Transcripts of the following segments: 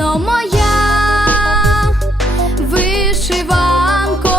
Моя, вишиванко,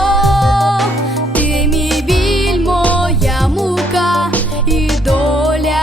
ти мій біль, моя мука і доля,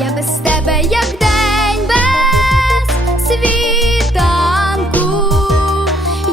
я без тебе, як день, без світанку,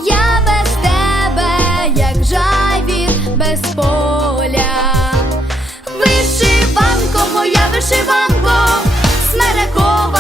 я без тебе, як жайві, без поля, вишиванко, моя вишиванко, смерекова.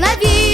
la you.